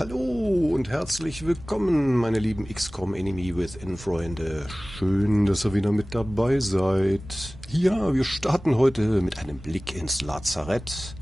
Hallo und herzlich willkommen, meine lieben XCOM Enemy Within Freunde. Schön, dass ihr wieder mit dabei seid. Ja, wir starten heute mit einem Blick ins Lazarett.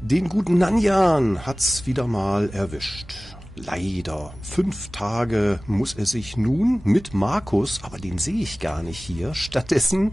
Den guten Nanjan hat's wieder mal erwischt. Leider. Fünf Tage muss er sich nun mit Markus, aber den sehe ich gar nicht hier, stattdessen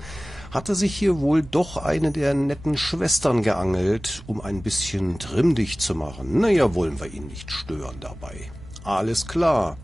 hatte sich hier wohl doch eine der netten Schwestern geangelt, um ein bisschen trimmdicht zu machen. Naja, wollen wir ihn nicht stören dabei. Alles klar.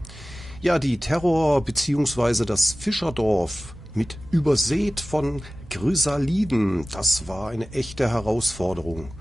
Ja, die Terror bzw. das Fischerdorf mit übersät von Chrysaliden, das war eine echte Herausforderung.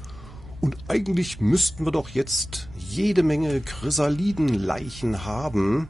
Und eigentlich müssten wir doch jetzt jede Menge Chrysalidenleichen haben,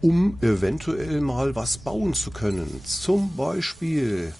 um eventuell mal was bauen zu können. Zum Beispiel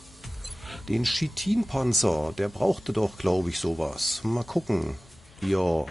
den Chitinpanzer. Der brauchte doch, glaube ich, sowas. Mal gucken. Ja.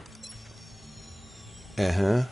Äh.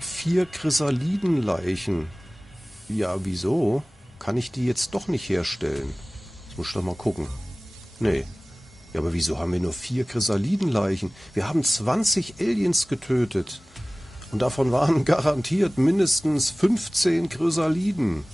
Vier Chrysalidenleichen. Ja, wieso? Kann ich die jetzt doch nicht herstellen? Jetzt muss ich doch mal gucken. Nee. Ja, aber wieso haben wir nur vier Chrysalidenleichen? Wir haben 20 Aliens getötet. Und davon waren garantiert mindestens 15 Chrysaliden.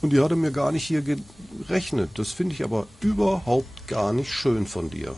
Und die hatte mir gar nicht hier gerechnet. Das finde ich aber überhaupt gar nicht schön von dir.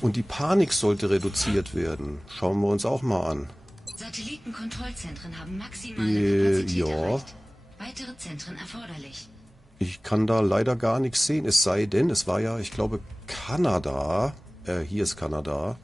Und die Panik sollte reduziert werden. Schauen wir uns auch mal an. Satellitenkontrollzentren haben maximale äh, Kapazität ja. erreicht. Weitere Zentren erforderlich. Ich kann da leider gar nichts sehen, es sei denn, es war ja, ich glaube, Kanada. Äh, hier ist Kanada.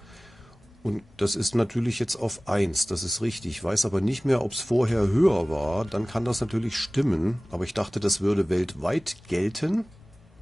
Und das ist natürlich jetzt auf 1, das ist richtig. Ich weiß aber nicht mehr, ob es vorher höher war. Dann kann das natürlich stimmen. Aber ich dachte, das würde weltweit gelten.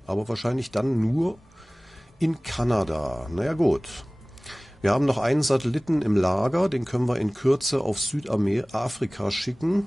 Aber wahrscheinlich dann nur in Kanada. Naja gut. Wir haben noch einen Satelliten im Lager. Den können wir in Kürze auf Südafrika schicken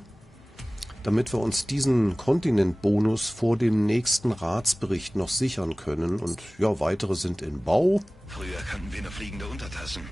damit wir uns diesen Kontinentbonus vor dem nächsten Ratsbericht noch sichern können. Und ja, weitere sind in Bau. Früher kannten wir nur fliegende Untertassen.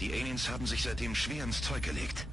Die Aliens haben sich seitdem schwer ins Zeug gelegt.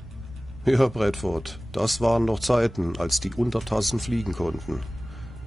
Ja, Bradford, das waren noch Zeiten, als die Untertassen fliegen konnten.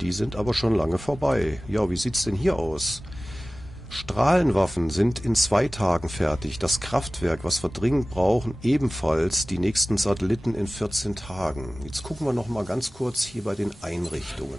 Die sind aber schon lange vorbei. Ja, wie sieht's denn hier aus? Strahlenwaffen sind in zwei Tagen fertig, das Kraftwerk, was wir dringend brauchen, ebenfalls die nächsten Satelliten in 14 Tagen. Jetzt gucken wir noch mal ganz kurz hier bei den Einrichtungen.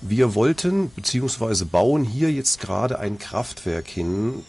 Wir wollten bzw. bauen hier jetzt gerade ein Kraftwerk hin,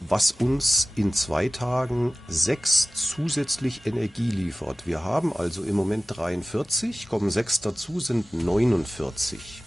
was uns in zwei Tagen sechs zusätzlich Energie liefert. Wir haben also im Moment 43, kommen sechs dazu, sind 49.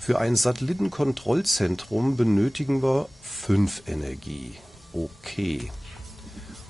Für ein Satellitenkontrollzentrum benötigen wir 5 Energie. Okay.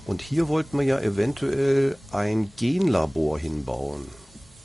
Und hier wollten wir ja eventuell ein Genlabor hinbauen.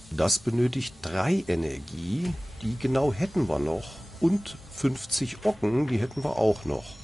Das benötigt 3 Energie. Die genau hätten wir noch. Und 50 Ocken, die hätten wir auch noch.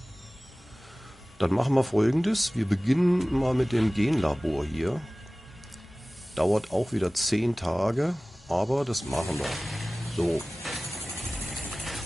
Dann machen wir folgendes. Wir beginnen mal mit dem Genlabor hier. Dauert auch wieder 10 Tage, aber das machen wir. So,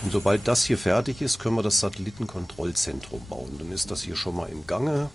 und sobald das hier fertig ist, können wir das Satellitenkontrollzentrum bauen. Dann ist das hier schon mal im Gange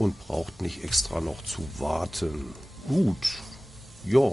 und braucht nicht extra noch zu warten. Gut, ja.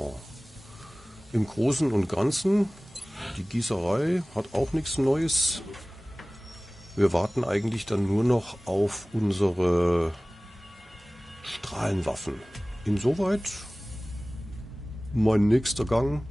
Im Großen und Ganzen, die Gießerei hat auch nichts Neues. Wir warten eigentlich dann nur noch auf unsere Strahlenwaffen. Insoweit mein nächster Gang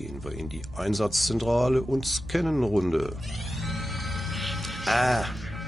Gehen wir in die Einsatzzentrale und Scannenrunde. Ah,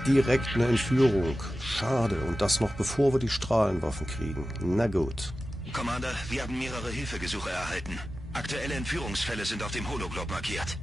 direkt eine Entführung. Schade, und das noch bevor wir die Strahlenwaffen kriegen. Na gut. Commander, wir haben mehrere Hilfegesuche erhalten. Aktuelle Entführungsfälle sind auf dem Hologlob markiert.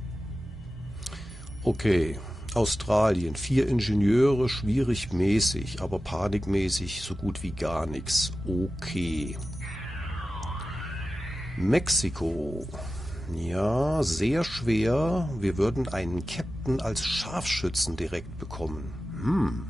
Okay. Australien. Vier Ingenieure, schwierig mäßig, aber panikmäßig so gut wie gar nichts. Okay. Mexiko. Ja, sehr schwer. Wir würden einen Captain als Scharfschützen direkt bekommen. Hm.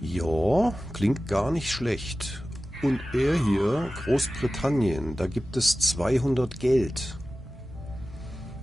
Ja, klingt gar nicht schlecht. Und er hier, Großbritannien, da gibt es 200 Geld.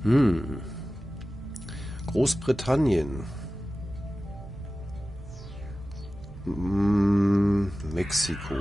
Hm. Großbritannien. Hm, Mexiko.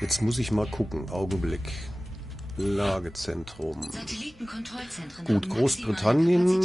Jetzt muss ich mal gucken. Augenblick. Lagezentrum. Gut, Großbritannien.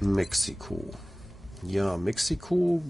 Mexiko. Ja, Mexiko,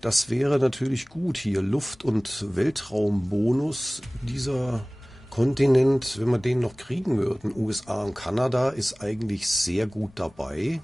das wäre natürlich gut hier. Luft- und Weltraumbonus dieser Kontinent, wenn wir den noch kriegen würden. USA und Kanada ist eigentlich sehr gut dabei.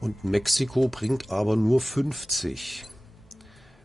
Und Mexiko bringt aber nur 50.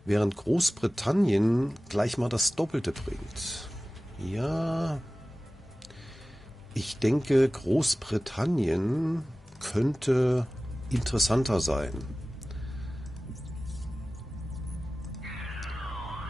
Während Großbritannien gleich mal das Doppelte bringt. Ja, ich denke, Großbritannien könnte interessanter sein.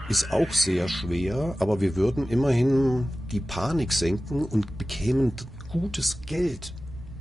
Ist auch sehr schwer, aber wir würden immerhin die Panik senken und bekämen gutes Geld.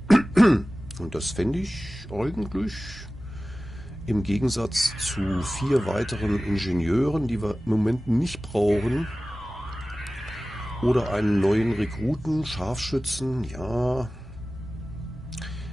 Und das fände ich eigentlich im Gegensatz zu vier weiteren Ingenieuren, die wir im Moment nicht brauchen, oder einen neuen Rekruten, Scharfschützen, ja.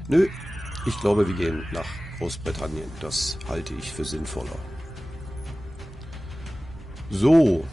Nö, ich glaube, wir gehen nach Großbritannien. Das halte ich für sinnvoller. So,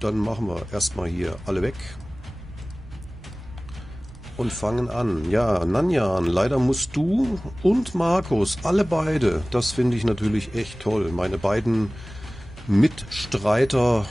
dann machen wir erstmal hier alle weg und fangen an. Ja, Nanjan, leider musst du und Markus, alle beide, das finde ich natürlich echt toll. Meine beiden Mitstreiter,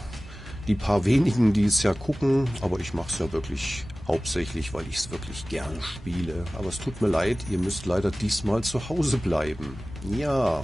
die paar wenigen, die es ja gucken, aber ich mache es ja wirklich hauptsächlich, weil ich es wirklich gerne spiele. Aber es tut mir leid, ihr müsst leider diesmal zu Hause bleiben. Ja,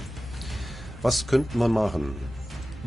was könnte man machen?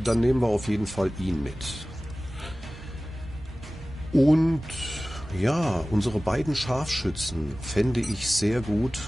Dann nehmen wir auf jeden Fall ihn mit. Und ja, unsere beiden Scharfschützen fände ich sehr gut.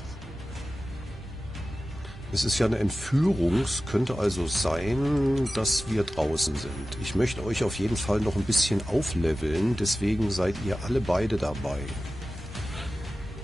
Es ist ja eine Entführung, es könnte also sein, dass wir draußen sind. Ich möchte euch auf jeden Fall noch ein bisschen aufleveln, deswegen seid ihr alle beide dabei.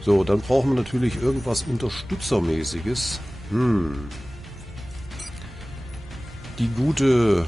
So, dann brauchen wir natürlich irgendwas Unterstützermäßiges. Hm. Die gute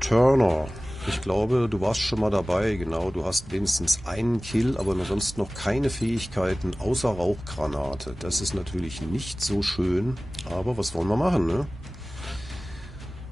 Turner ich glaube, du warst schon mal dabei, genau. Du hast wenigstens einen Kill, aber sonst noch keine Fähigkeiten außer Rauchgranate. Das ist natürlich nicht so schön, aber was wollen wir machen, ne?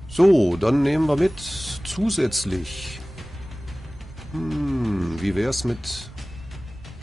So, dann nehmen wir mit zusätzlich. Hm, wie wär's mit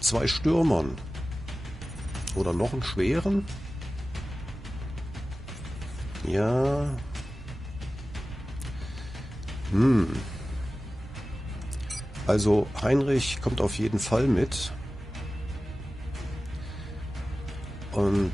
zwei Stürmern? Oder noch einen schweren? Ja. Hm. Also Heinrich kommt auf jeden Fall mit. Und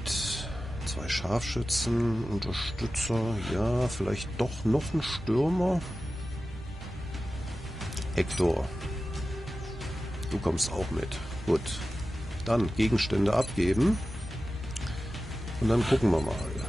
zwei Scharfschützen, Unterstützer, ja, vielleicht doch noch ein Stürmer. Hector, du kommst auch mit. Gut, dann Gegenstände abgeben. Und dann gucken wir mal.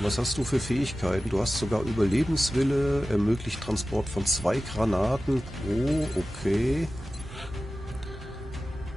Was hast du für Fähigkeiten? Du hast sogar Überlebenswille, ermöglicht Transport von zwei Granaten pro, okay.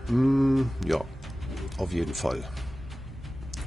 Hm, ja, auf jeden Fall.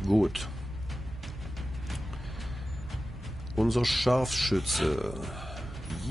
Gut. Unser Scharfschütze.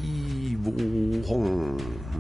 Yiwo Hong.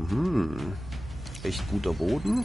Mhm. Echt guter Boden.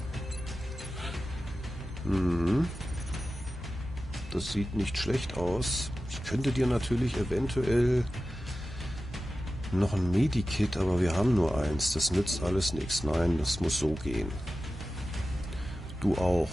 Mhm. Das sieht nicht schlecht aus könnte dir natürlich eventuell noch ein Medikit, aber wir haben nur eins. Das nützt alles nichts. Nein, das muss so gehen. Du auch.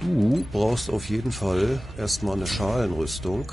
Du brauchst auf jeden Fall erstmal eine Schalenrüstung.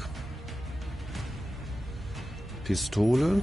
Pistole.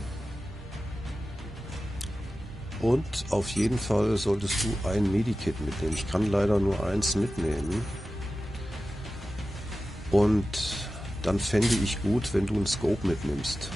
Und auf jeden Fall solltest du ein Medikit mitnehmen. Ich kann leider nur eins mitnehmen. Und dann fände ich gut, wenn du einen Scope mitnimmst.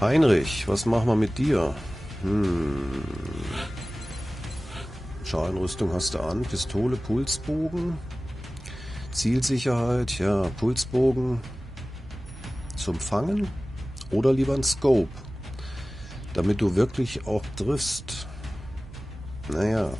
Heinrich, was machen wir mit dir? Hm. Schalenrüstung hast du an, Pistole, Pulsbogen, Zielsicherheit, ja, Pulsbogen zum Fangen oder lieber ein Scope, damit du wirklich auch triffst. Naja,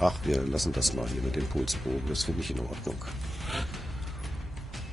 Ach, wir lassen das mal hier mit dem Pulsbogen. Das finde ich in Ordnung.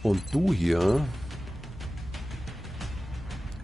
Und du hier,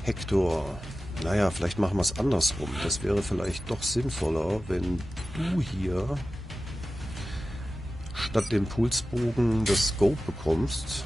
Hector, naja, vielleicht machen wir es andersrum. Das wäre vielleicht doch sinnvoller, wenn du hier statt dem Pulsbogen das Scope bekommst.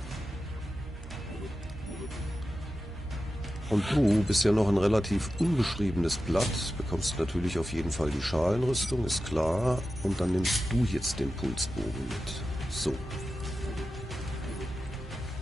Und du bist ja noch ein relativ unbeschriebenes Blatt, bekommst natürlich auf jeden Fall die Schalenrüstung, ist klar. Und dann nimmst du jetzt den Pulsbogen mit. So.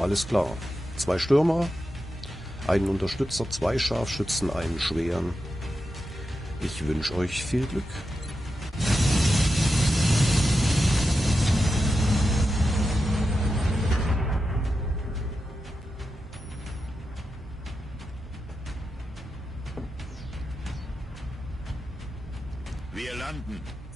Alles klar. Zwei Stürmer, einen Unterstützer, zwei Scharfschützen, einen schweren. Ich wünsche euch viel Glück.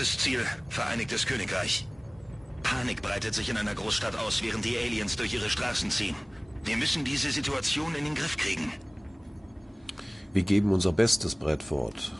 Nächstes Ziel, Vereinigtes Königreich. Panik breitet sich in einer Großstadt aus, während die Aliens durch ihre Straßen ziehen. Wir müssen diese Situation in den Griff kriegen. Wir geben unser Bestes, Bradford.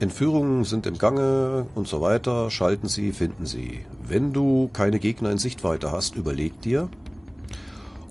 Entführungen sind im Gange und so weiter. Schalten Sie, finden Sie. Wenn du keine Gegner in Sichtweite hast, überleg dir,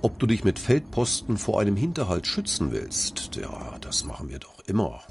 ob du dich mit Feldposten vor einem Hinterhalt schützen willst. Ja, das machen wir doch immer.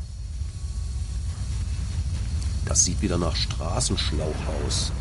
Das sieht wieder nach Straßenschlauch aus.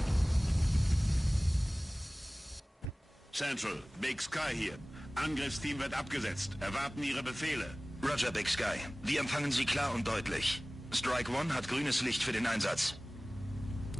Central, Big Sky hier. Angriffsteam wird abgesetzt. Erwarten Ihre Befehle. Roger, Big Sky. Wir empfangen Sie klar und deutlich. Strike One hat grünes Licht für den Einsatz.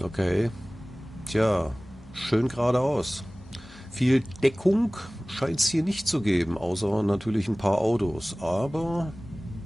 Okay. Tja, schön geradeaus. Viel Deckung scheint es hier nicht zu geben, außer natürlich ein paar Autos. Aber,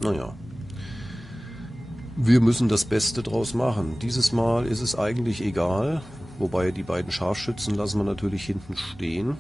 naja. Wir müssen das Beste draus machen. Dieses Mal ist es eigentlich egal. Wobei die beiden Scharfschützen lassen wir natürlich hinten stehen.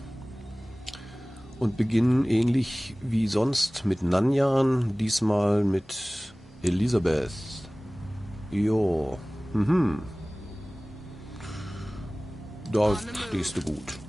Und beginnen ähnlich wie sonst mit Nanjan, diesmal mit Elisabeth. Jo. Mhm. Da stehst du gut.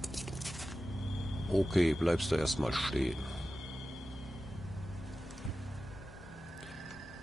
Okay, bleibst du erstmal stehen.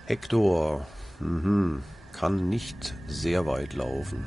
Hector. Mhm. Kann nicht sehr weit laufen.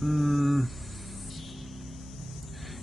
Hm.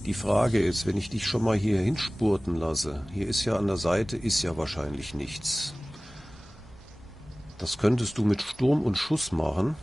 Die Frage ist, wenn ich dich schon mal hier hinspurten lasse, hier ist ja an der Seite, ist ja wahrscheinlich nichts. Das könntest du mit Sturm und Schuss machen.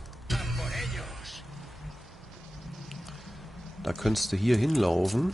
Da könntest du hier hinlaufen.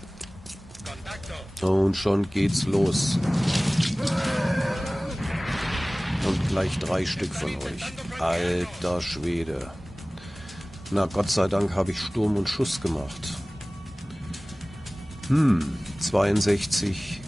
Und schon geht's los. Gleich drei Stück von euch. Alter Schwede. Na, Gott sei Dank habe ich Sturm und Schuss gemacht. Hm, 62,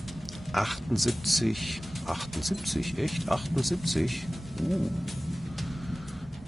78, 78, echt? 78? Uh.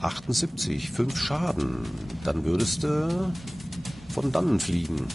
78, 5 Schaden. Dann würdest du von dannen fliegen.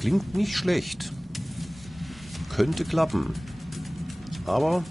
Klingt nicht schlecht. Könnte klappen. Aber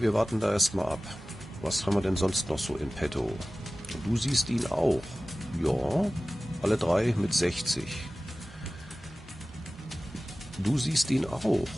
wir warten da erstmal ab. Was haben wir denn sonst noch so in petto? Du siehst ihn auch. Ja, alle drei mit 60. Du siehst ihn auch.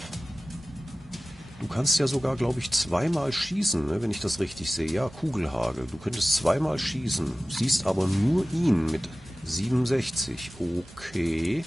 Du kannst ja sogar, glaube ich, zweimal schießen, ne, wenn ich das richtig sehe. Ja, Kugelhagel. Du könntest zweimal schießen, siehst aber nur ihn mit 67. Okay.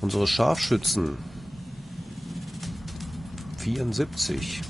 Unsere Scharfschützen 74.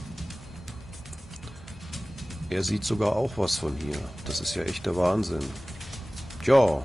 Er sieht sogar auch was von hier. Das ist ja echt der Wahnsinn. Tja,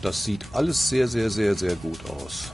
das sieht alles sehr, sehr, sehr, sehr gut aus.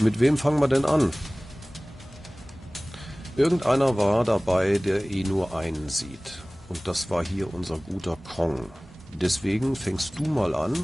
Mit wem fangen wir denn an? Irgendeiner war dabei, der eh nur einen sieht. Und das war hier unser guter Kong. Deswegen fängst du mal an,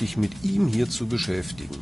dich mit ihm hier zu beschäftigen.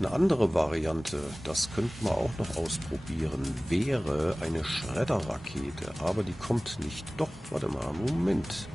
Eine andere Variante, das könnten wir auch noch ausprobieren, wäre eine Schredderrakete. Aber die kommt nicht. Doch, warte mal, Moment.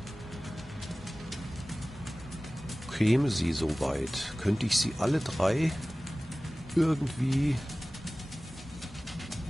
Käme sie so weit, könnte ich sie alle drei irgendwie...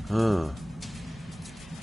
Ah.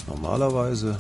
Normalerweise...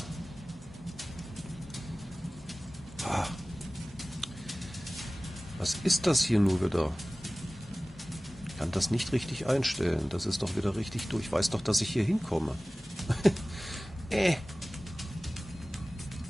Ah. Was ist das hier nur wieder? Kann das nicht richtig einstellen. Das ist doch wieder richtig durch. Ich weiß doch, dass ich hier hinkomme. äh.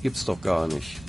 Gibt's doch gar nicht.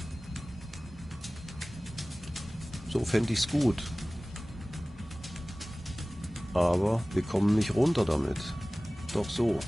So fände ich's gut. Aber wir kommen nicht runter damit. Doch so.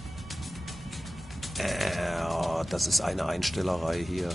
Äh, das ist eine Einstellerei hier.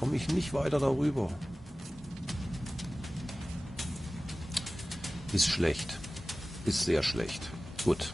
komme ich nicht weiter darüber. Ist schlecht. Ist sehr schlecht. Gut.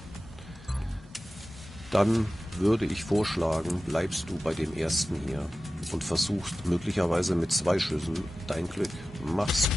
Dann würde ich vorschlagen, bleibst du bei dem ersten hier und versuchst möglicherweise mit zwei Schüssen dein Glück. Mach's.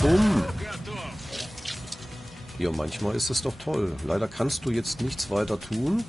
Bumm. Ja, manchmal ist es doch toll. Leider kannst du jetzt nichts weiter tun.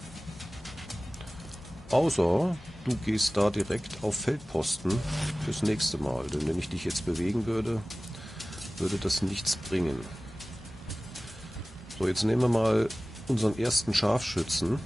Außer du gehst da direkt auf Feldposten fürs nächste Mal. Denn wenn ich dich jetzt bewegen würde, würde das nichts bringen. So, jetzt nehmen wir mal unseren ersten Scharfschützen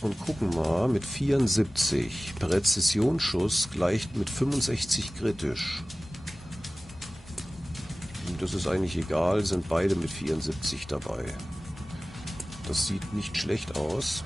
und gucken mal mit 74 Präzisionsschuss gleicht mit 65 kritisch. Das ist eigentlich egal, sind beide mit 74 dabei. Das sieht nicht schlecht aus.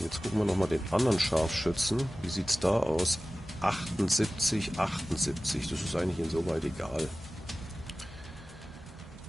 Jetzt gucken wir nochmal den anderen Scharfschützen. Wie sieht es da aus? 78, 78. Das ist eigentlich insoweit egal.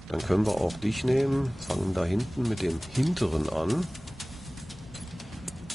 Dann können wir auch dich nehmen, fangen da hinten mit dem hinteren an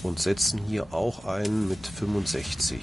und setzen hier auch einen mit 65.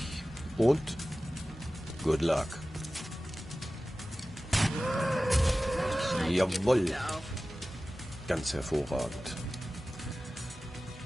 Und good luck. Jawohl. Ganz hervorragend.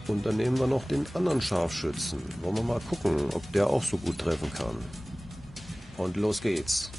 Und dann nehmen wir noch den anderen Scharfschützen. Wollen wir mal gucken, ob der auch so gut treffen kann. Und los geht's.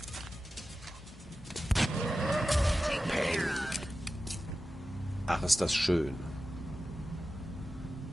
Ach, ist das schön.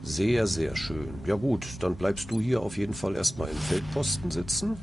Sehr, sehr schön. Ja gut, dann bleibst du hier auf jeden Fall erstmal im Feldposten sitzen.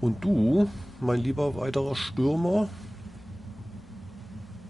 Und du, mein lieber weiterer Stürmer,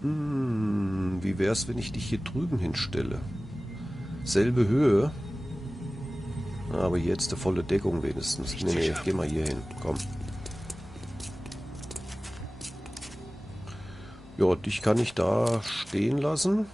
hm, wie wär's, wenn ich dich hier drüben hinstelle? Selbe Höhe. Aber jetzt eine volle Deckung wenigstens. Nee, nee, geh mal hier hin. Komm. Ja, dich kann ich da stehen lassen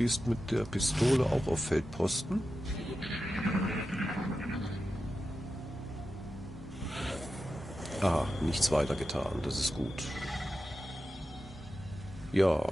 gehst mit der Pistole auch auf Feldposten. Ah, nichts weiter getan. Das ist gut. Ja.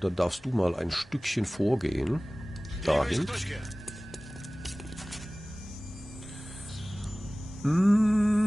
Dann darfst du mal ein Stückchen vorgehen. Dahin. Hm.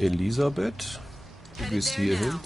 Elisabeth. Du gehst hier hin.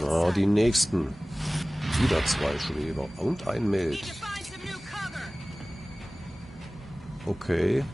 Ah, die nächsten. Wieder zwei Schweber und ein Meld. Okay.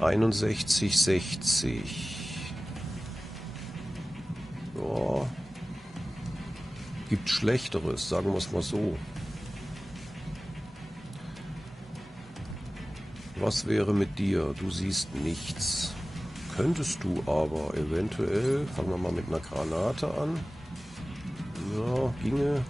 61, 60. Ja. Gibt Schlechteres, sagen wir es mal so. Was wäre mit dir? Du siehst nichts könntest du aber eventuell, fangen wir mal mit einer Granate an. Ja, ginge.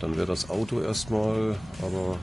Dann wäre das Auto erstmal, aber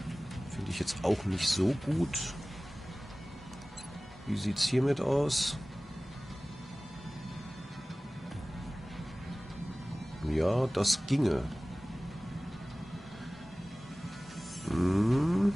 finde ich jetzt auch nicht so gut. Wie sieht es hiermit aus? Ja, das ginge. Hm.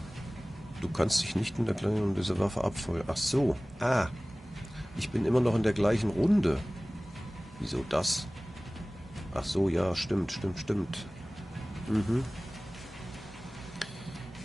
Du kannst dich nicht in der kleinen diese Waffe abfeuern. Ach so. Ah. Ich bin immer noch in der gleichen Runde. Wieso das? Ach so, ja, stimmt, stimmt, stimmt. Mhm.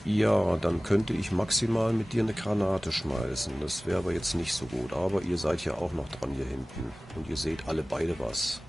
Ja, dann könnte ich maximal mit dir eine Granate schmeißen. Das wäre aber jetzt nicht so gut. Aber ihr seid ja auch noch dran hier hinten. Und ihr seht alle beide was.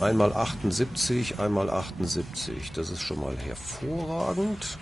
Einmal 78, einmal 78. Das ist schon mal hervorragend.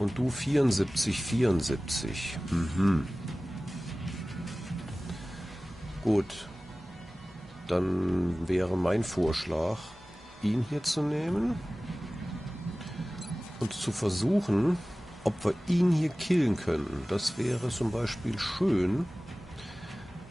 Und du 74, 74. Mhm. Gut. Dann wäre mein Vorschlag, ihn hier zu nehmen und zu versuchen, ob wir ihn hier killen können. Das wäre zum Beispiel schön.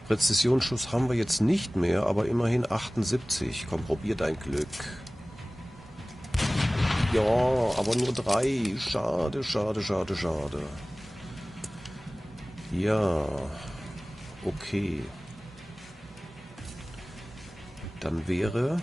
Präzisionsschuss haben wir jetzt nicht mehr, aber immerhin 78. Komm, probier dein Glück. Ja, aber nur drei. Schade, schade, schade, schade. Ja. Okay. Dann wäre...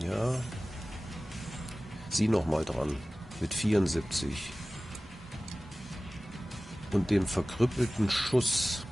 Ja. Sie nochmal dran. Mit 74. und dem verkrüppelten Schuss.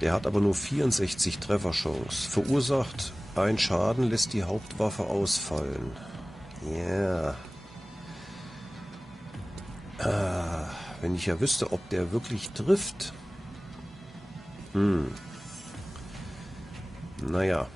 Der hat aber nur 64 Trefferchance. Verursacht ein Schaden, lässt die Hauptwaffe ausfallen. Ja. Yeah. Ah, wenn ich ja wüsste, ob der wirklich trifft. Hm. Naja.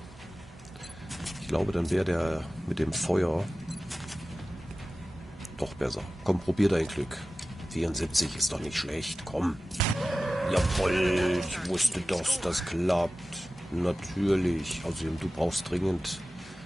Ich glaube, dann wäre der mit dem Feuer doch besser. Komm, probier dein Glück. 74 ist doch nicht schlecht. Komm. Jawoll, ich wusste doch, das klappt. Natürlich. Außerdem, du brauchst dringend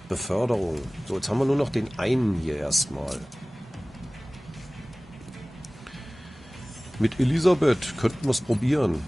Beförderung. So, jetzt haben wir nur noch den einen hier erstmal. Mit Elisabeth könnten wir es probieren.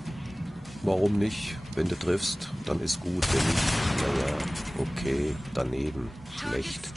Warum nicht? Wenn du triffst, dann ist gut. Wenn nicht, naja, okay, daneben. Schlecht.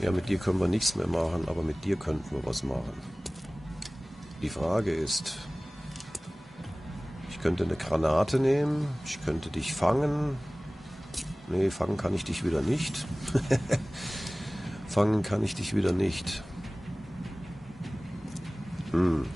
Ja, mit dir können wir nichts mehr machen, aber mit dir könnten wir was machen. Die Frage ist, könnte eine Granate nehmen, ich könnte dich fangen. Nee, fangen kann ich dich wieder nicht. fangen kann ich dich wieder nicht. Hm.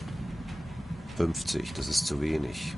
50, das ist zu wenig.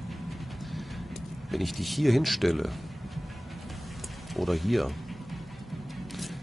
Wenn ich dich hier hinstelle, oder hier,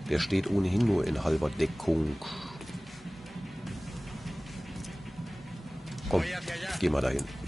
der steht ohnehin nur in halber Deckung. Komm, geh mal dahin.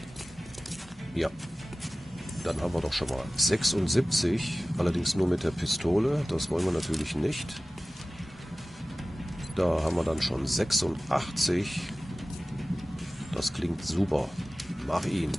Ja. Dann haben wir doch schon mal 76, allerdings nur mit der Pistole. Das wollen wir natürlich nicht. Da haben wir dann schon 86. Das klingt super. Mach ihn.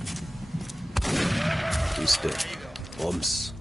Kiste. Bums.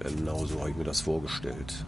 Genau so habe ich mir das vorgestellt.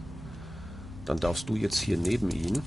Dann darfst du jetzt hier neben ihn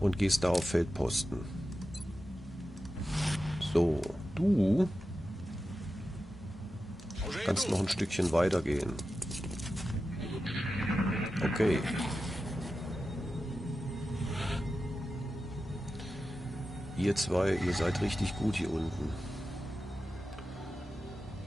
und gehst da auf Feldposten. So, du kannst noch ein Stückchen weitergehen. Okay. Ihr zwei, ihr seid richtig gut hier unten.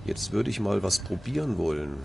Jetzt würde ich mal was probieren wollen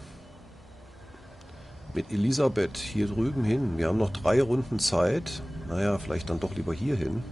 mit Elisabeth hier drüben hin. Wir haben noch drei Runden Zeit. Naja, vielleicht dann doch lieber hier hin.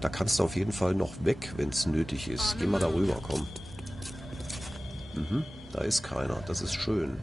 Da kannst du auf jeden Fall noch weg, wenn es nötig ist. Geh mal darüber, komm. Mhm, da ist keiner. Das ist schön.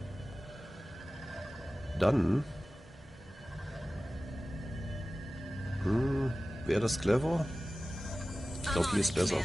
Dann... Hm, wäre das clever? Ich glaube, hier ist besser.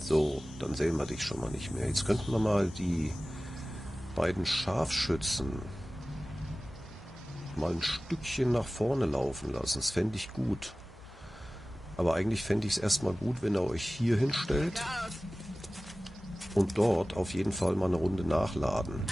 So, dann sehen wir dich schon mal nicht mehr. Jetzt könnten wir mal die beiden Scharfschützen mal ein Stückchen nach vorne laufen lassen. Das fände ich gut. Aber eigentlich fände ich es erstmal gut, wenn ihr euch hier hinstellt und dort auf jeden Fall mal eine Runde nachladen.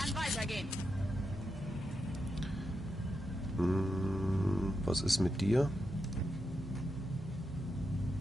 Hm, was ist mit dir?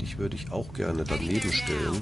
Dich würde ich auch gerne daneben stellen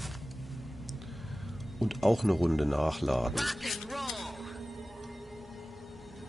und auch eine Runde nachladen.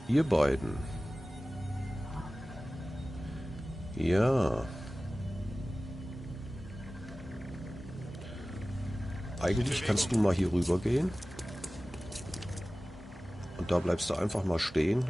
Ihr beiden. Ja. Eigentlich kannst du mal hier rüber gehen. Und da bleibst du einfach mal stehen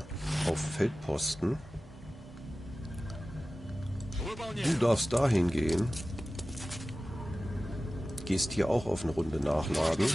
auf Feldposten. Du darfst dahin gehen. Gehst hier auch auf eine Runde nachladen.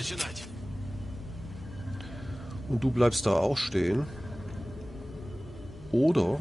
Und du bleibst da auch stehen. Oder,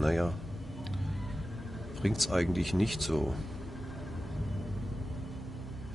naja, bringt es eigentlich nicht so.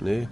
Nee,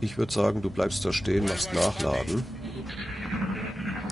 ich würde sagen, du bleibst da stehen, machst nachladen.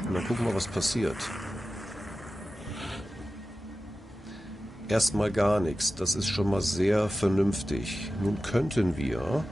Und dann gucken wir, was passiert. Erstmal gar nichts. Das ist schon mal sehr vernünftig. Nun könnten wir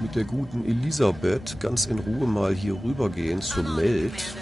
mit der guten Elisabeth ganz in Ruhe mal hier rüber gehen zur Meld.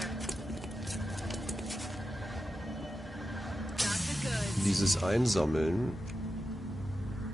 Dieses Einsammeln,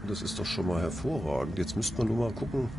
das ist doch schon mal hervorragend. Jetzt müsste man nur mal gucken,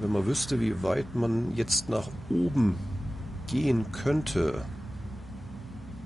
wenn man wüsste, wie weit man jetzt nach oben gehen könnte.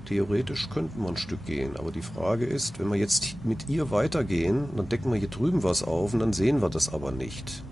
Theoretisch könnten wir ein Stück gehen, aber die Frage ist, wenn wir jetzt mit ihr weitergehen, dann decken wir hier drüben was auf und dann sehen wir das aber nicht.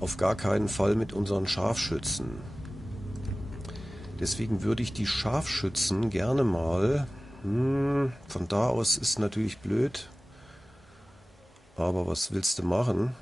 Auf gar keinen Fall mit unseren Scharfschützen. Deswegen würde ich die Scharfschützen gerne mal... Hm, von da aus ist natürlich blöd. Aber was willst du machen?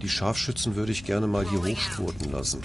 Die Scharfschützen würde ich gerne mal hier hochspurten lassen.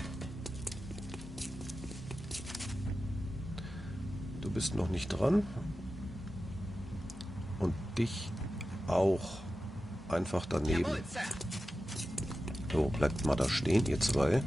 Du bist noch nicht dran. Und dich auch einfach daneben. So, bleibt mal da stehen, ihr zwei.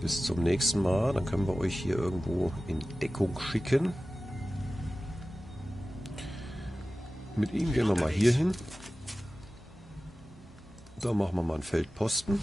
Bis zum nächsten Mal. Dann können wir euch hier irgendwo in Deckung schicken. Mit ihm gehen wir mal hier hin. Da machen wir mal einen Feldposten.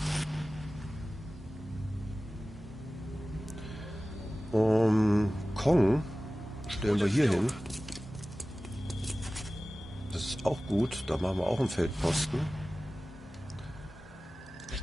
Um, Kong stellen wir hier hin. Das ist auch gut. Da machen wir auch einen Feldposten.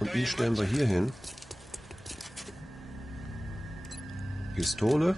Und ihn stellen wir hier hin. Pistole.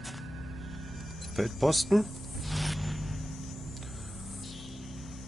Feldposten.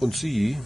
Und sie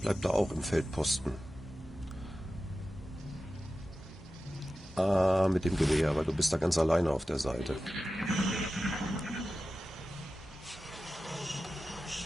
bleibt da auch im Feldposten. Ah, mit dem Gewehr, weil du bist da ganz alleine auf der Seite.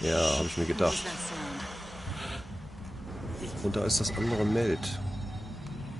Ja, habe ich mir gedacht. Und da ist das andere Meld.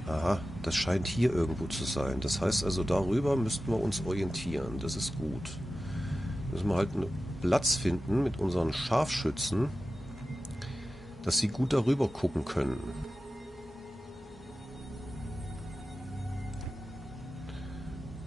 Aha, das scheint hier irgendwo zu sein. Das heißt also, darüber müssten wir uns orientieren. Das ist gut. Müssen wir halt Platz finden mit unseren Scharfschützen, dass sie gut darüber gucken können.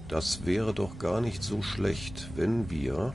Das wäre doch gar nicht so schlecht, wenn wir...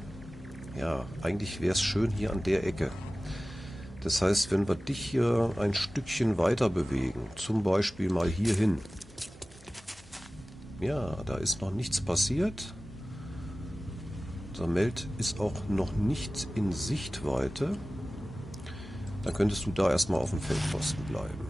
Ja, eigentlich wäre es schön hier an der Ecke. Das heißt, wenn wir dich hier ein Stückchen weiter bewegen, zum Beispiel mal hier hin. Ja, da ist noch nichts passiert. Meld ist auch noch nicht in Sichtweite. Dann könntest du da erstmal auf dem Feldposten bleiben.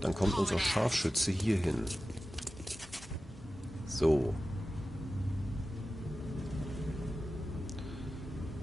Dann kommt unser Scharfschütze hier hin. So.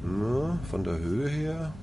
Na, von der Höhe her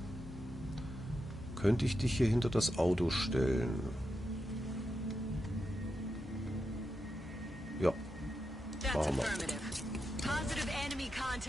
könnte ich dich hier hinter das Auto stellen.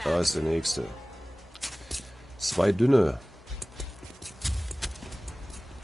Da ist der nächste. Zwei dünne.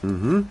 Mhm.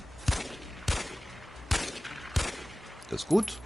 Das ist gut.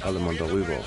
Alle mal darüber.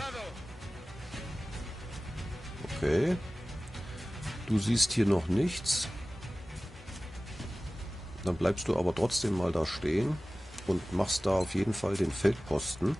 Okay. Du siehst hier noch nichts. Dann bleibst du aber trotzdem mal da stehen und machst da auf jeden Fall den Feldposten.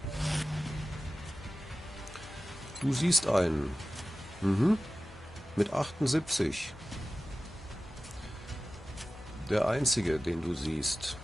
Du siehst einen. Mhm. Mit 78. Der einzige, den du siehst.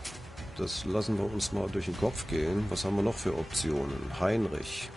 Das lassen wir uns mal durch den Kopf gehen. Was haben wir noch für Optionen? Heinrich.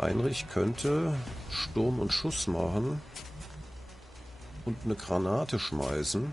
Heinrich könnte Sturm und Schuss machen und eine Granate schmeißen.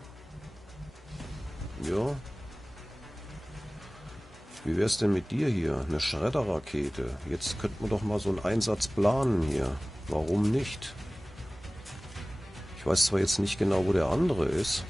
Ja. Wie wäre es denn mit dir hier? Eine Schredderrakete. Jetzt könnten wir doch mal so einen Einsatz planen hier. Warum nicht? Ich weiß zwar jetzt nicht genau, wo der andere ist.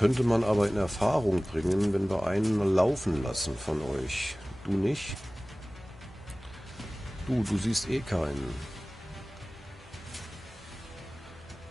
könnte man aber in Erfahrung bringen, wenn wir einen laufen lassen von euch. Du nicht? Du, du siehst eh keinen.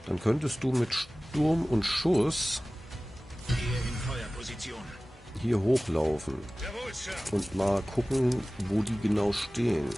Dann könntest du mit Sturm und Schuss hier hochlaufen und mal gucken, wo die genau stehen.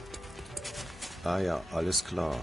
Ah ja, alles klar.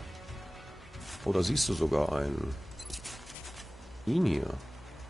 Oder siehst du sogar einen? Ihn hier.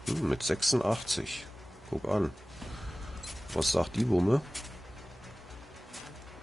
Hm, mit 86. Guck an. Was sagt die Wumme?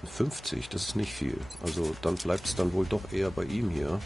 50, das ist nicht viel. Also dann bleibt es dann wohl doch eher bei ihm hier.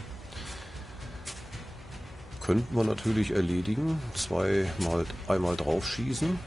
Könnten wir natürlich erledigen. Zweimal, einmal drauf schießen.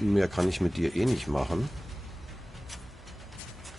Mehr kann ich mit dir eh nicht machen.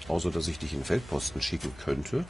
Außer, dass ich dich in Feldposten schicken könnte.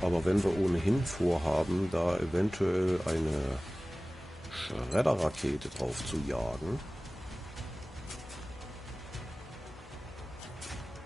Aber wenn wir ohnehin vorhaben, da eventuell eine Schredderrakete drauf zu jagen,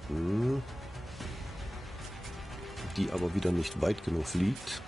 hm, die aber wieder nicht weit genug fliegt.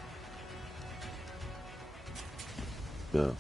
Ja.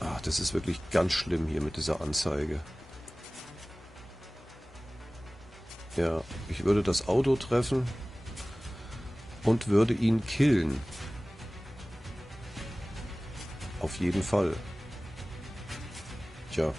Ach, das ist wirklich ganz schlimm hier mit dieser Anzeige. Ja, ich würde das Auto treffen und würde ihn killen. Auf jeden Fall. Tja.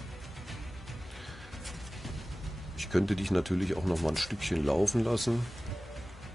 Könnte dich natürlich auch noch mal ein Stückchen laufen lassen.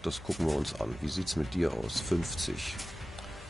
Das gucken wir uns an. Wie sieht's mit dir aus? 50.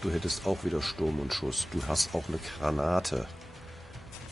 Du hättest auch wieder Sturm und Schuss. Du hast auch eine Granate.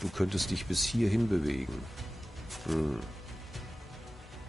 Du könntest dich bis hierhin bewegen. Hm.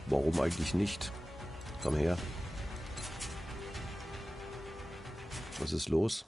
Warum eigentlich nicht? Komm her. Was ist los?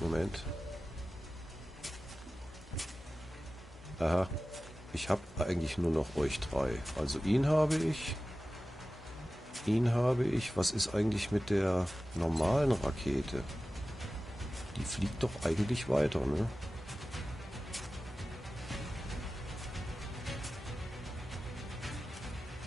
Moment. Aha. Ich habe eigentlich nur noch euch drei. Also ihn habe ich. Ihn habe ich. Was ist eigentlich mit der normalen Rakete? Die fliegt doch eigentlich weiter, ne?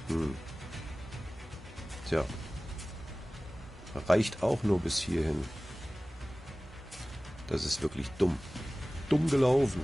Hm. Tja. Reicht auch nur bis hierhin. Das ist wirklich dumm. Dumm gelaufen.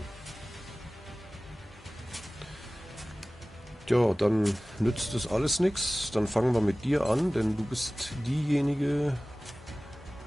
Ja, dann nützt das alles nichts. Dann fangen wir mit dir an, denn du bist diejenige,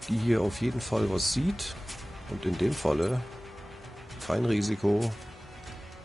die hier auf jeden Fall was sieht. Und in dem Falle kein Risiko.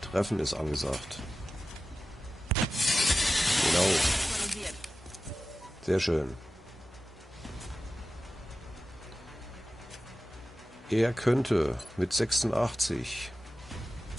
Treffen ist angesagt. Genau. Sehr schön. Er könnte mit 86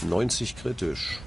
90 kritisch.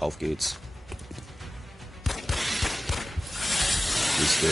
Auf geht's. Siehste,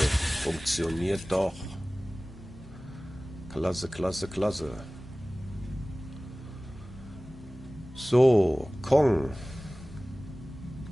funktioniert doch. Klasse, klasse, klasse. So, Kong.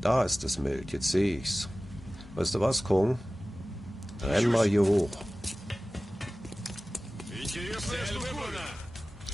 Da ist das Meld, jetzt sehe ich's. Weißt du was, Kong? Renn mal hier hoch.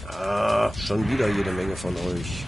Ah, schon wieder jede Menge von euch.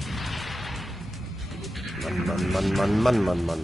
Mann, Mann, Mann, Mann, Mann, Mann, Mann.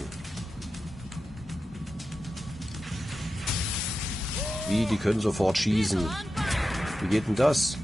Wie, die können sofort schießen. Wie geht denn das?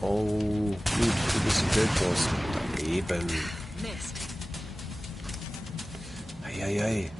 Oh, gut, du bist ein Geldboss. Daneben. Eieiei.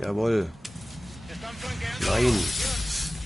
Jawohl. Nein.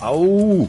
Au!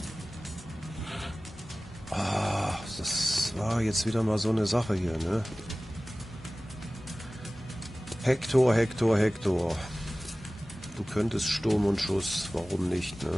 War jetzt wieder mal so eine Sache hier, ne? Hector, Hector, Hector. Du könntest Sturm und Schuss. Warum nicht, ne?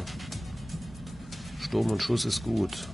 Sturm und Schuss ist gut.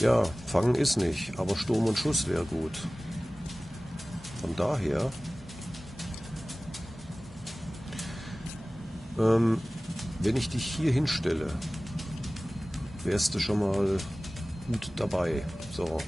Ja, fangen ist nicht, aber Sturm und Schuss wäre gut. Von daher... Ähm, wenn ich dich hier hinstelle, wärst du schon mal gut dabei. So.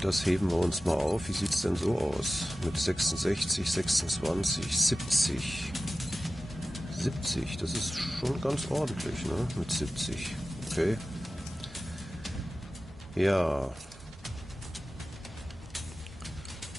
Das heben wir uns mal auf. Wie sieht es denn so aus? Mit 66, 26, 70. 70, das ist schon ganz ordentlich, ne? Mit 70. Okay. Ja.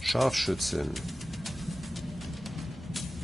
Scharfschützin.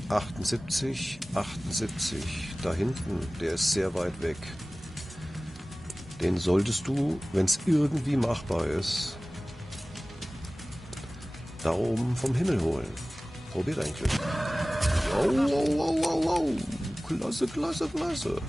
78, 78. Da hinten, der ist sehr weit weg. Den solltest du, wenn es irgendwie machbar ist, da oben vom Himmel holen. Probier dein Glück. Wow, wow, wow, wow. Klasse, klasse, klasse.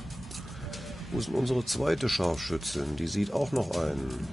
Wo ist denn unsere zweite Scharfschützin? Die sieht auch noch einen.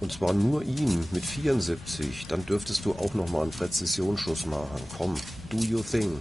Und zwar nur ihn mit 74. Dann dürftest du auch noch mal einen Präzisionsschuss machen. Komm, do your thing.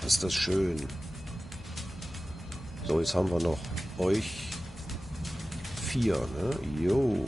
Ach, ist das schön. So, jetzt haben wir noch euch vier, ne? Jo.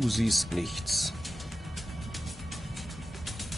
Du siehst nichts.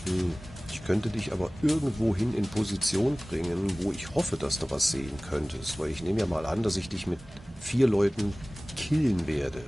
Hm. Ich könnte dich aber irgendwohin in Position bringen, wo ich hoffe, dass du was sehen könntest. Weil ich nehme ja mal an, dass ich dich mit vier Leuten killen werde.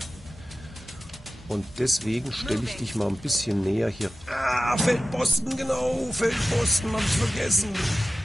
Und deswegen stelle ich dich mal ein bisschen näher hier. Ah, Feldposten, genau. Feldposten, hab ich vergessen.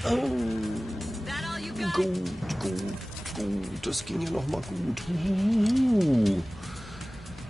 Oh. Gut, gut, gut. Das ging ja nochmal gut.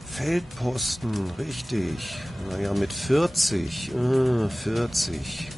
Feldposten, richtig. Naja, mit 40. Äh, 40.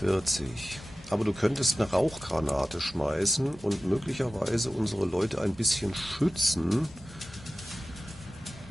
40. Aber du könntest eine Rauchgranate schmeißen und möglicherweise unsere Leute ein bisschen schützen.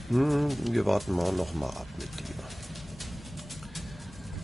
Hm, wir warten mal noch mal ab mit dir.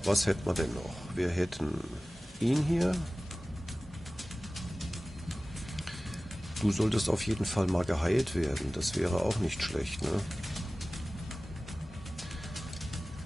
Was hätten wir denn noch? Wir hätten ihn hier. Du solltest auf jeden Fall mal geheilt werden. Das wäre auch nicht schlecht, ne?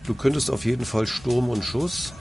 Du könntest auf jeden Fall Sturm und Schuss.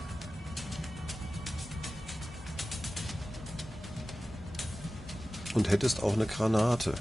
Und hättest auch eine Granate.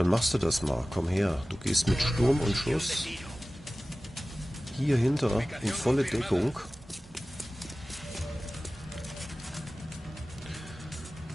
Dann machst du das mal. Komm her. Du gehst mit Sturm und Schuss hier hinter in volle Deckung.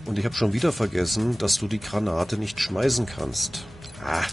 Und ich habe schon wieder vergessen, dass du die Granate nicht schmeißen kannst. Ah,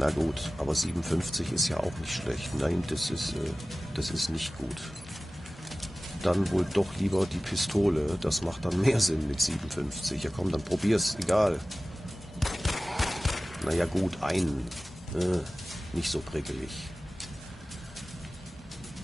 na gut, aber 57 ist ja auch nicht schlecht. Nein, das ist, äh, das ist nicht gut dann wohl doch lieber die Pistole. Das macht dann mehr Sinn mit 57. Ja komm, dann probier's. Egal. Naja gut, ein. Äh, nicht so prickelig.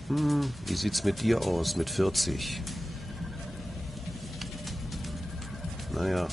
Hm, wie sieht's mit dir aus? Mit 40? Naja.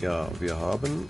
Ja, wir haben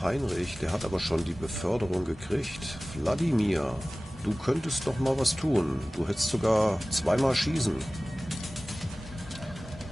Heinrich, der hat aber schon die Beförderung gekriegt. Wladimir, Du könntest doch mal was tun. Du hättest sogar zweimal schießen.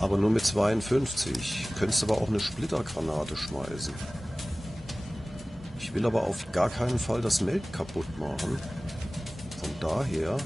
Aber nur mit 52. Könntest aber auch eine Splittergranate schmeißen. Ich will aber auf gar keinen Fall das Meld kaputt machen. Von daher...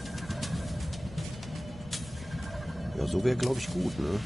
Ja, so wäre, glaube ich, gut, ne?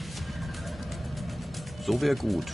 So wäre gut.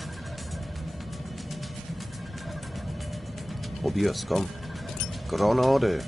Probier's, komm. Granate.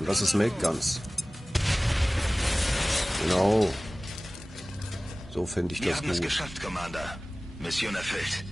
Und das ist Make Guns. Genau. So fände ich Wir das haben gut. es geschafft, Commander. Mission erfüllt.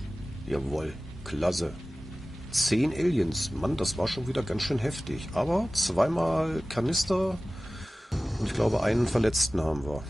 Jawohl. Klasse. Zehn Aliens. Mann, das war schon wieder ganz schön heftig. Aber zweimal Kanister und ich glaube einen Verletzten haben wir.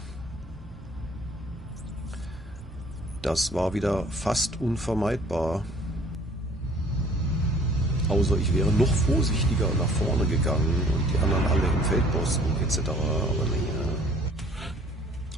Das war wieder fast unvermeidbar. Außer ich wäre noch vorsichtiger nach vorne gegangen und die anderen alle im Feldposten etc. Aber naja.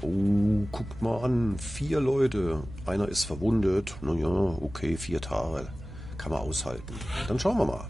Oh, guckt mal an. Vier Leute. Einer ist verwundet. Naja, okay, vier Tage. Kann man aushalten. Dann schauen wir mal.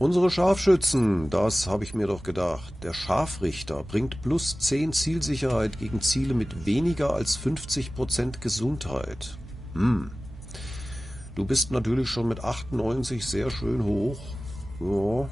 Unsere Scharfschützen, das habe ich mir doch gedacht. Der Scharfrichter bringt plus 10 Zielsicherheit gegen Ziele mit weniger als 50% Gesundheit. Hm. Du bist natürlich schon mit 98 sehr schön hoch. Ja.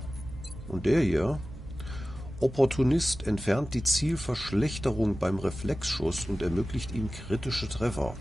Und der hier? Opportunist entfernt die Zielverschlechterung beim Reflexschuss und ermöglicht ihm kritische Treffer.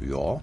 Ja.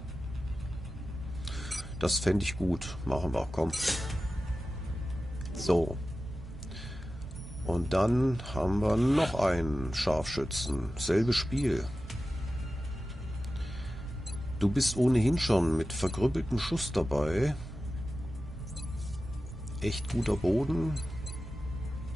Das fände ich gut. Machen wir, komm. So. Und dann haben wir noch einen Scharfschützen. Selbes Spiel. Du bist ohnehin schon mit vergrüppeltem Schuss dabei. Echt guter Boden.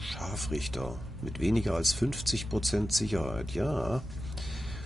Scharfrichter mit weniger als 50% Sicherheit. Ja.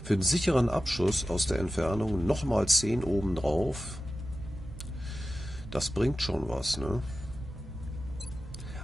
Für einen sicheren Abschuss aus der Entfernung nochmal 10 oben drauf. Das bringt schon was, ne?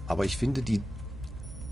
Aber ich finde die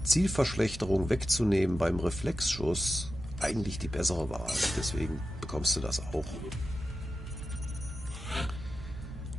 Zielverschlechterung wegzunehmen beim Reflexschuss eigentlich die bessere Wahl. Deswegen bekommst du das auch.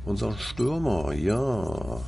Unser Stürmer, ja.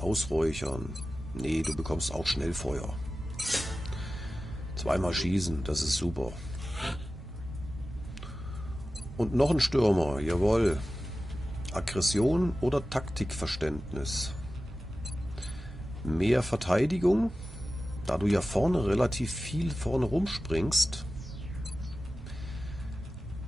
Ausräuchern. Nee, du bekommst auch Schnellfeuer. Zweimal schießen, das ist super. Und noch ein Stürmer, jawohl. Aggression oder Taktikverständnis. Mehr Verteidigung, da du ja vorne relativ viel vorne rumspringst.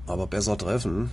Aber besser treffen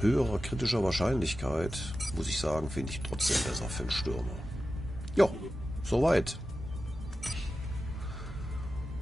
höherer kritischer Wahrscheinlichkeit, muss ich sagen, finde ich trotzdem besser für einen Stürmer. Ja, soweit.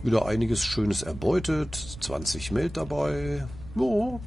Wieder einiges Schönes erbeutet. 20 Meld dabei. Ja,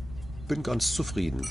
bin ganz zufrieden.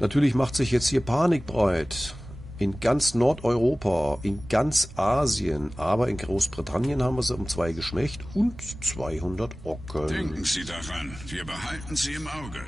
Natürlich macht sich jetzt hier Panik breit. In ganz Nordeuropa, in ganz Asien, aber in Großbritannien haben wir sie um zwei geschmächt und 200 Ocken. Denken Sie daran, wir behalten Sie im Auge.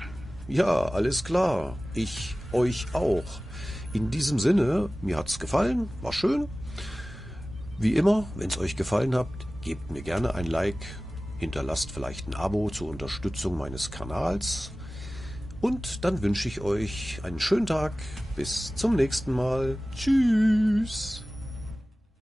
Ja, alles klar. Ich euch auch. In diesem Sinne, mir hat's gefallen, war schön. Wie immer, wenn es euch gefallen hat, gebt mir gerne ein Like, hinterlasst vielleicht ein Abo zur Unterstützung meines Kanals. Und dann wünsche ich euch einen schönen Tag. Bis zum nächsten Mal. Tschüss.